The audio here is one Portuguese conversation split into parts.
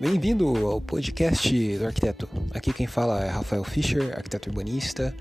Bem-vindo ao podcast do arquiteto. Aqui quem fala é Rafael Fischer, arquiteto urbanista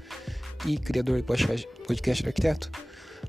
e criador do podcast do arquiteto.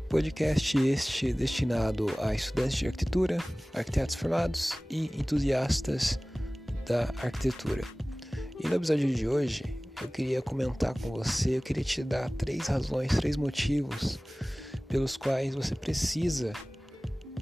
Podcast este destinado a estudantes de arquitetura, arquitetos formados e entusiastas da arquitetura. E no episódio de hoje eu queria comentar com você, eu queria te dar três razões, três motivos pelos quais você precisa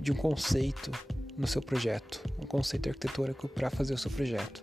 de um conceito no seu projeto, um conceito arquitetônico para fazer o seu projeto.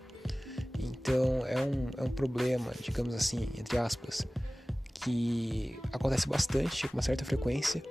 Então é um, é um problema, digamos assim, entre aspas, que acontece bastante, com uma certa frequência,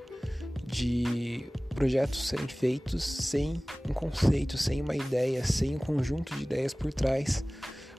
de projetos serem feitos sem um conceito, sem uma ideia, sem um conjunto de ideias por trás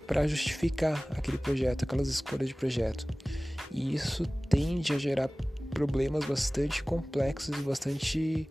para justificar aquele projeto, aquelas escolhas de projeto. E isso tende a gerar problemas bastante complexos e bastante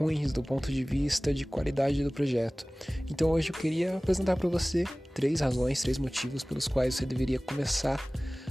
ruins do ponto de vista de qualidade do projeto. Então hoje eu queria apresentar para você três razões, três motivos pelos quais você deveria começar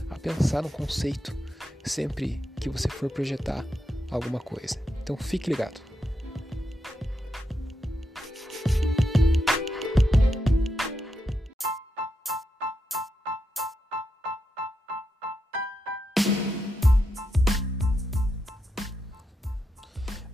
a pensar no conceito sempre que você for projetar alguma coisa. Então fique ligado.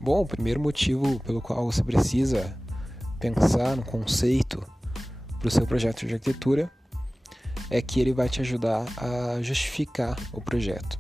Bom, o primeiro motivo pelo qual você precisa pensar no conceito para o seu projeto de arquitetura é que ele vai te ajudar a justificar o projeto.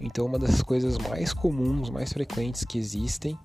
Então, uma das coisas mais comuns, mais frequentes que existem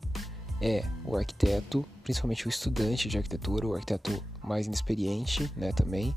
é o arquiteto, principalmente o estudante de arquitetura, o arquiteto mais inexperiente, né, também,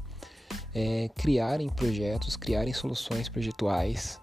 é, criarem projetos, criarem soluções projetuais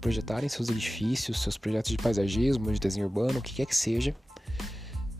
projetarem seus edifícios, seus projetos de paisagismo, de desenho urbano, o que quer que seja,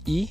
e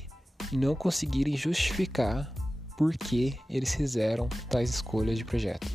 não conseguirem justificar por que eles fizeram tais escolhas de projeto.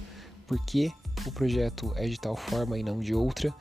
Por que o projeto é de tal forma e não de outra?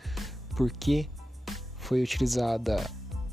Por que foi utilizada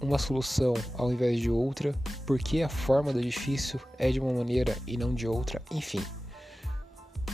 uma solução ao invés de outra? Por que a forma do edifício é de uma maneira e não de outra? Enfim,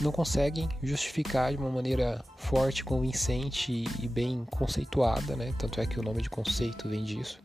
não conseguem justificar de uma maneira forte, convincente e bem conceituada, né? Tanto é que o nome de conceito vem disso.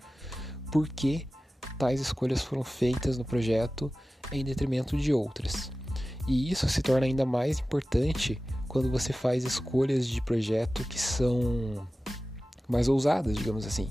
Por que tais escolhas foram feitas no projeto em detrimento de outras? E isso se torna ainda mais importante quando você faz escolhas de projeto que são mais ousadas, digamos assim.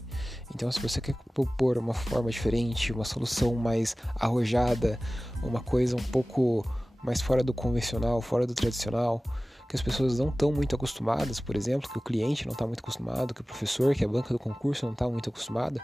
Então, se você quer propor uma forma diferente, uma solução mais arrojada, uma coisa um pouco mais fora do convencional, fora do tradicional, que as pessoas não estão muito acostumadas, por exemplo, que o cliente não está muito acostumado, que o professor, que a banca do concurso não está muito acostumada,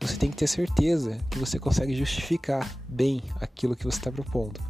você tem que ter certeza que você consegue justificar bem aquilo que você está propondo.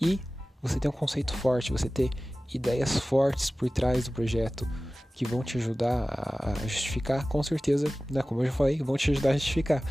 E você tem um conceito forte, você ter ideias fortes por trás do projeto que vão te ajudar a justificar, com certeza, né, como eu já falei, vão te ajudar a justificar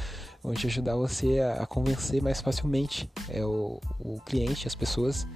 vão te ajudar você a, a convencer mais facilmente é, o, o cliente, as pessoas,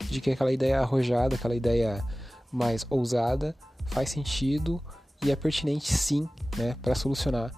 de que aquela ideia arrojada, aquela ideia mais ousada faz sentido e é pertinente sim né, para solucionar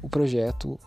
o projeto,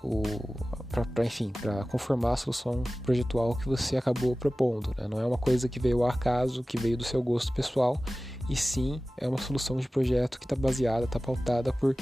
para enfim, para conformar a solução projetual que você acabou propondo. Né? Não é uma coisa que veio ao acaso, que veio do seu gosto pessoal, e sim é uma solução de projeto que está baseada, está pautada por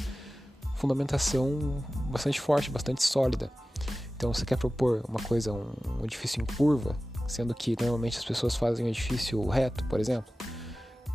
fundamentação bastante forte, bastante sólida. Então, você quer propor uma coisa, um, um edifício em curva, sendo que normalmente as pessoas fazem um edifício reto, por exemplo,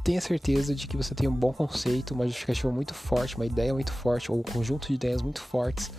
tenha certeza de que você tem um bom conceito, uma justificativa muito forte, uma ideia muito forte, ou um conjunto de ideias muito fortes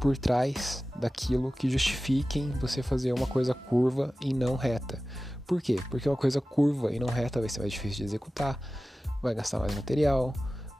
por trás daquilo que justifiquem você fazer uma coisa curva e não reta. Por quê? Porque uma coisa curva e não reta vai ser mais difícil de executar, vai gastar mais material,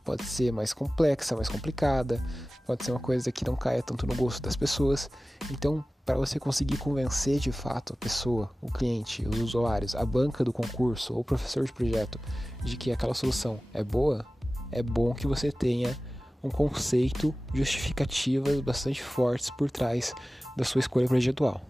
pode ser mais complexa, mais complicada, pode ser uma coisa que não caia tanto no gosto das pessoas. Então, para você conseguir convencer de fato a pessoa, o cliente, os usuários, a banca do concurso ou o professor de projeto de que aquela solução é boa, é bom que você tenha um conceito, justificativas bastante fortes por trás da sua escolha projetual.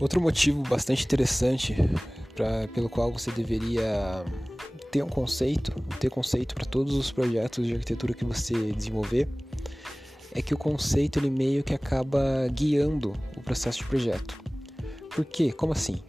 Outro motivo bastante interessante pra, pelo qual você deveria ter um conceito, ter conceito para todos os projetos de arquitetura que você desenvolver, é que o conceito ele meio que acaba guiando o processo de projeto. Por quê? Como assim?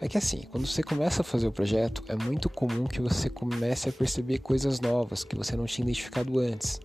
É que assim, quando você começa a fazer o projeto, é muito comum que você comece a perceber coisas novas que você não tinha identificado antes.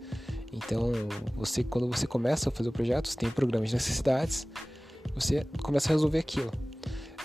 Então, você quando você começa a fazer o projeto, você tem programas de necessidades, você começa a resolver aquilo.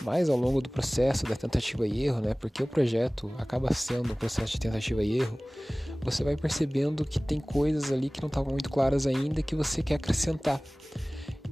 Mas ao longo do processo da tentativa e erro, né, porque o projeto acaba sendo um processo de tentativa e erro, você vai percebendo que tem coisas ali que não estavam muito claras ainda que você quer acrescentar.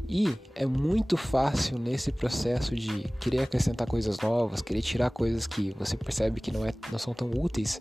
E é muito fácil nesse processo de querer acrescentar coisas novas, querer tirar coisas que você percebe que não, é, não são tão úteis,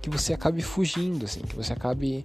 que você acabe fugindo, assim, que você acabe,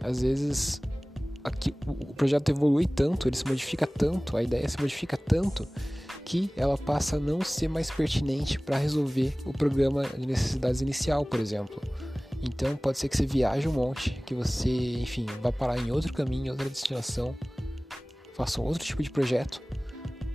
às vezes, aqui, o projeto evolui tanto, ele se modifica tanto, a ideia se modifica tanto, que ela passa a não ser mais pertinente para resolver o programa de necessidades inicial, por exemplo. Então pode ser que você viaje um monte, que você, enfim, vá parar em outro caminho, outra destinação, faça um outro tipo de projeto,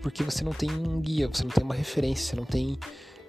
porque você não tem um guia, você não tem uma referência, você não tem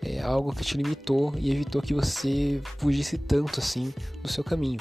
é, algo que te limitou e evitou que você fugisse tanto assim do seu caminho.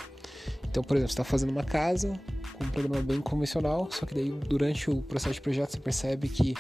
Então, por exemplo, você está fazendo uma casa, um programa bem convencional, só que daí durante o processo de projeto você percebe que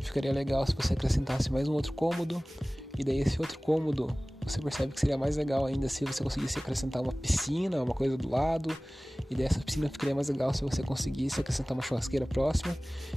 ficaria legal se você acrescentasse mais um outro cômodo, e daí esse outro cômodo você percebe que seria mais legal ainda se você conseguisse acrescentar uma piscina, uma coisa do lado, e daí essa piscina ficaria mais legal se você conseguisse acrescentar uma churrasqueira próxima.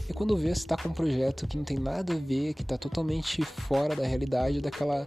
E quando vê, você está com um projeto que não tem nada a ver, que está totalmente fora da realidade daquela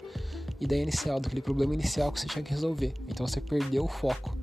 ideia inicial, daquele problema inicial que você tinha que resolver. Então você perdeu o foco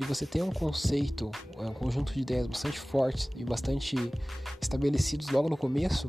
e você tem um conceito, é, um conjunto de ideias bastante fortes e bastante estabelecidos logo no começo,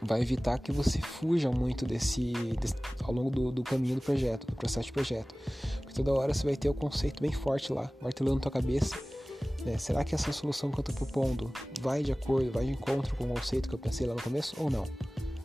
vai evitar que você fuja muito desse, desse ao longo do, do, caminho do projeto, do processo de projeto. Porque toda hora você vai ter o conceito bem forte lá, martelando na tua cabeça. Né? Será que essa solução que eu estou propondo vai de acordo, vai de encontro com o conceito que eu pensei lá no começo ou não?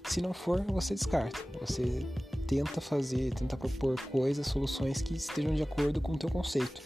Se não for, você descarta. Você tenta fazer, tenta propor coisas, soluções que estejam de acordo com o teu conceito.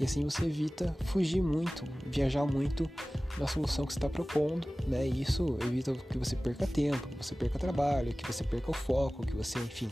E assim você evita fugir muito, viajar muito na solução que você está propondo, né? E isso evita que você perca tempo, que você perca trabalho, que você perca o foco, que você, enfim,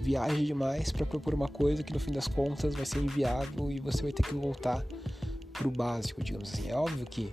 viaje demais para propor uma coisa que no fim das contas vai ser inviável e você vai ter que voltar para o básico, digamos assim. É óbvio que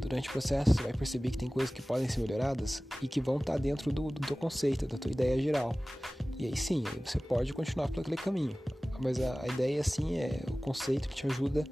durante o processo você vai perceber que tem coisas que podem ser melhoradas e que vão estar tá dentro do, do teu conceito, da tua ideia geral. E aí sim, aí você pode continuar por aquele caminho mas a, a ideia assim é o conceito que te ajuda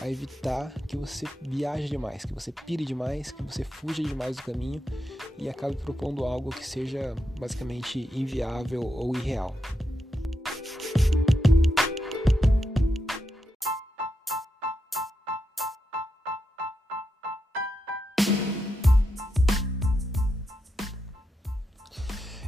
a evitar que você viaje demais, que você pire demais, que você fuja demais do caminho e acabe propondo algo que seja basicamente inviável ou irreal.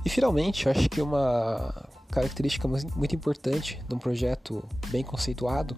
E finalmente, eu acho que uma característica muito importante de um projeto bem conceituado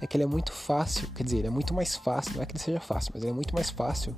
é que ele é muito fácil, quer dizer, ele é muito mais fácil, não é que ele seja fácil, mas ele é muito mais fácil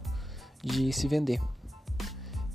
de se vender.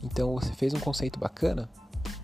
Então, você fez um conceito bacana,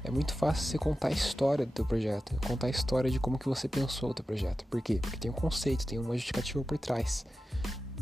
é muito fácil você contar a história do teu projeto, contar a história de como que você pensou o teu projeto. Por quê? Porque tem um conceito, tem uma justificativa por trás.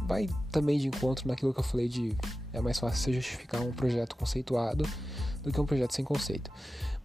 Vai também de encontro naquilo que eu falei de é mais fácil você justificar um projeto conceituado do que um projeto sem conceito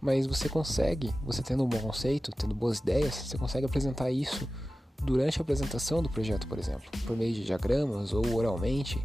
mas você consegue, você tendo um bom conceito, tendo boas ideias, você consegue apresentar isso durante a apresentação do projeto, por exemplo, por meio de diagramas ou oralmente,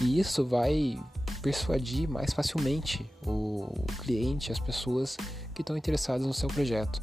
e isso vai persuadir mais facilmente o cliente, as pessoas que estão interessadas no seu projeto.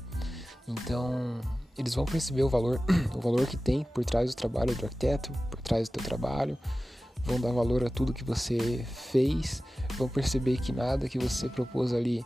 Então, eles vão perceber o valor, o valor que tem por trás do trabalho do arquiteto, por trás do teu trabalho, vão dar valor a tudo que você fez, vão perceber que nada que você propôs ali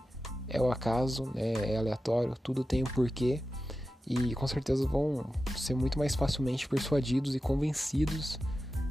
é o acaso, né, é aleatório, tudo tem um porquê. E com certeza vão ser muito mais facilmente persuadidos e convencidos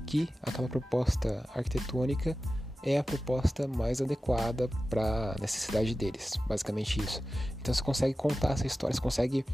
que aquela proposta arquitetônica é a proposta mais adequada para a necessidade deles, basicamente isso. Então você consegue contar essa história, você consegue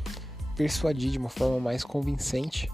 persuadir de uma forma mais convincente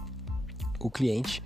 o cliente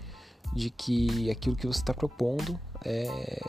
de que aquilo que você está propondo é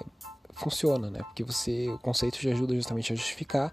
funciona, né? Porque você, o conceito te ajuda justamente a justificar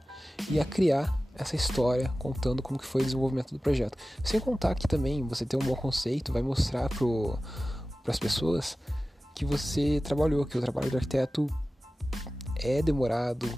e a criar essa história contando como que foi o desenvolvimento do projeto. Sem contar que também você ter um bom conceito vai mostrar para as pessoas que você trabalhou, que o trabalho do arquiteto é demorado,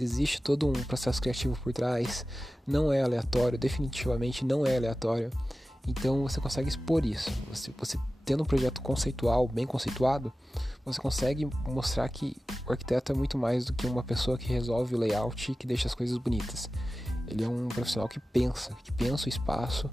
existe todo um processo criativo por trás, não é aleatório, definitivamente não é aleatório. Então você consegue expor isso. Você, você tendo um projeto conceitual, bem conceituado, você consegue mostrar que o arquiteto é muito mais do que uma pessoa que resolve o layout e que deixa as coisas bonitas. Ele é um profissional que pensa, que pensa o espaço,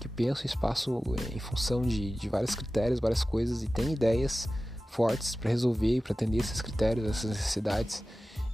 que pensa o espaço em função de, de vários critérios, várias coisas e tem ideias fortes para resolver e para atender esses critérios, essas necessidades.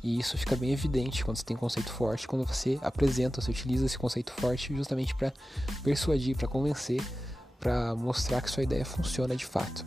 E isso fica bem evidente quando você tem conceito forte, quando você apresenta, você utiliza esse conceito forte justamente para persuadir, para convencer, para mostrar que sua ideia funciona de fato.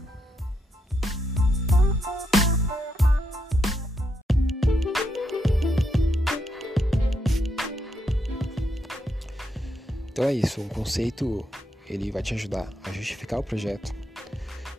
Então é isso, um conceito ele vai te ajudar a justificar o projeto,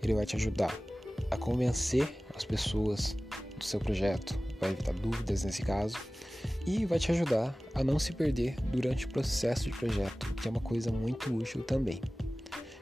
ele vai te ajudar a convencer as pessoas do seu projeto, vai evitar dúvidas nesse caso e vai te ajudar a não se perder durante o processo de projeto, que é uma coisa muito útil também.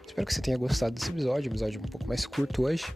Espero que você tenha gostado desse episódio, um episódio um pouco mais curto hoje.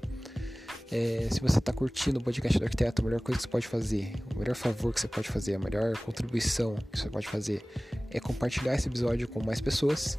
É, se você está curtindo o podcast do arquiteto, a melhor coisa que você pode fazer, o melhor favor que você pode fazer, a melhor contribuição que você pode fazer é compartilhar esse episódio com mais pessoas.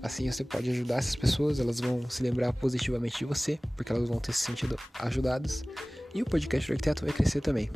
Assim você pode ajudar essas pessoas, elas vão se lembrar positivamente de você, porque elas vão ter se sentido ajudadas. E o podcast do arquiteto vai crescer também.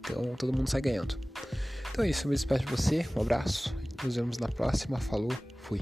Então todo mundo sai ganhando. Então é isso, eu me despeço de você, um abraço, nos vemos na próxima, falou, fui.